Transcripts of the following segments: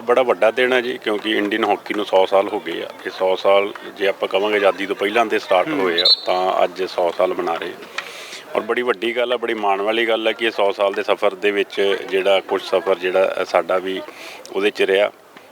ਬੜਾ ਵੱਡਾ ਦਿਨ ਹੈ ਜੀ ਕਿਉਂਕਿ ਇੰਡੀਅਨ ਹਾਕੀ ਨੂੰ 100 ਸਾਲ ਹੋ ਗਏ ਆ। ਇਹ 100 ਸਾਲ ਜੇ ਆਪਾਂ ਕਵਾਂਗੇ ਆਜ਼ਾਦੀ ਤੋਂ ਪਹਿਲਾਂ ਦੇ ਸਟਾਰਟ ਹੋਏ ਆ ਤਾਂ ਅੱਜ 100 ਸਾਲ ਮਨਾ ਰਹੇ ਔਰ ਬੜੀ ਵੱਡੀ ਗੱਲ ਹੈ ਬੜੀ ਮਾਣ ਵਾਲੀ ਗੱਲ ਹੈ ਕਿ ਇਹ 100 ਸਾਲ ਦੇ ਸਫ਼ਰ ਦੇ ਵਿੱਚ ਜਿਹੜਾ ਕੁਝ ਸਫ਼ਰ ਜਿਹੜਾ ਸਾਡਾ ਵੀ ਉਹਦੇ ਚ ਰਿਹਾ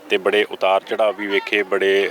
ਤੇ ਬੜੇ ਉਤਾਰ ਚੜਾਅ ਵੀ ਵੇਖੇ ਬੜੇ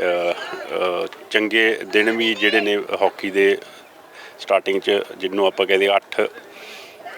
ਚੰਗੇ ਦਿਨ ਵੀ ਜਿਹੜੇ ਨੇ ਹਾਕੀ ਦੇ ਸਟਾਰਟਿੰਗ ਚ ਜਿਹਨੂੰ ਆਪਾਂ ਕਹਿੰਦੇ 8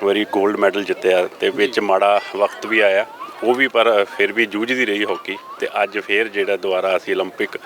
ਵਾਰੀ 골ਡ ਮੈਡਲ ਜਿੱਤਿਆ ਤੇ ਵਿੱਚ ਮਾੜਾ ਵਕਤ ਵੀ ਆਇਆ। ਉਹ ਵੀ ਪਰ ਫਿਰ ਵੀ ਜੂਝਦੀ ਰਹੀ ਹਾਕੀ ਤੇ ਅੱਜ ਫਿਰ ਜਿਹੜਾ ਦੁਬਾਰਾ ਅਸੀਂ 올림픽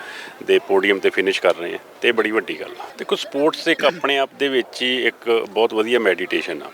ਦੇ ਪੋਡੀਅਮ ਤੇ ਫਿਨਿਸ਼ ਕਰ ਰਹੇ ਹਾਂ ਤੇ ਬੜੀ ਵੱਡੀ ਗੱਲ ਆ। ਦੇਖੋ ਸਪੋਰਟਸ ਇੱਕ ਆਪਣੇ ਆਪ ਦੇ ਵਿੱਚ ਹੀ ਇੱਕ ਬਹੁਤ ਵਧੀਆ ਮੈਡੀਟੇਸ਼ਨ ਆ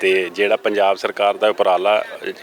ਤੇ ਜਿਹੜਾ ਪੰਜਾਬ ਸਰਕਾਰ ਦਾ ਉਪਰਾਲਾ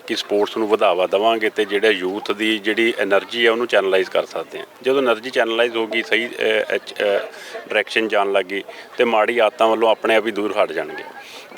ਕਿ ਸਪੋਰਟਸ ਨੂੰ ਵਧਾਵਾ ਦੇਵਾਂਗੇ ਤੇ ਜਿਹੜਾ ਯੂਥ ਦੀ ਜਿਹੜੀ એનર્ਜੀ ਆ ਉਹਨੂੰ ਚੈਨਲਾਈਜ਼ ਕਰ ਸਕਦੇ ਆ ਜਦੋਂ એનર્ਜੀ ਚੈਨਲਾਈਜ਼ ਹੋ ਗਈ, ਸਹੀ ਡਾਇਰੈਕਸ਼ਨ ਜਾਣ ਲੱਗੀ ਤੇ ਮਾੜੀ ਆਦਤਾਂ ਵੱਲੋਂ ਆਪਣੇ ਆਪ ਹੀ ਦੂਰ ਹਟ ਜਾਣਗੇ।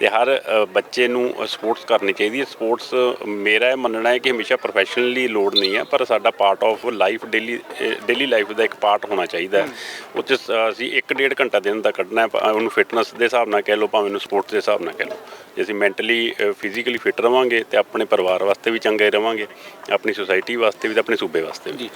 ਤੇ ਹਰ ਬੱਚੇ ਨੂੰ ਸਪੋਰਟਸ ਕਰਨੀ ਚਾਹੀਦੀ ਹੈ। ਸਪੋਰਟਸ ਮੇਰਾ ਇਹ ਮੰਨਣਾ ਹੈ ਕਿ ਹਮੇਸ਼ਾ ਪ੍ਰੋਫੈਸ਼ਨਲੀ ਲੋਡ ਨਹੀਂ ਹੈ ਪਰ ਸਾਡਾ part of life daily daily life ਦਾ ਇੱਕ ਪਾਰਟ ਹੋਣਾ ਚਾਹੀਦਾ ਉਹ ਸ- ਅਸੀਂ 1.5 ਘੰਟਾ ਦਿਨ ਦਾ ਕੱਢਣਾ ਹੈ ਉਹਨੂੰ ਫਿਟਨੈਸ ਦੇ ਹਿਸਾਬ ਨਾਲ ਕਹਿ ਲਓ ਭਾਵੇਂ ਉਹਨੂੰ ਸਪੋਰਟਸ ਦੇ ਹਿਸਾਬ ਨਾਲ ਕਹਿ ਲਓ। ਜੇ ਅਸੀਂ ਮੈਂਟਲੀ ਫਿਜ਼ੀਕਲੀ ਫਿਟ ਰਵਾਂਗੇ ਤੇ ਆਪਣੇ ਪਰਿਵਾਰ ਵਾਸਤੇ ਵੀ ਚੰਗੇ ਰਵਾਂਗੇ ਆਪਣੀ ਸੁਸਾਇਟੀ ਵਾਸਤੇ ਵੀ ਤੇ ਆਪਣੇ ਸੂਬੇ ਵਾਸਤੇ ਵੀ।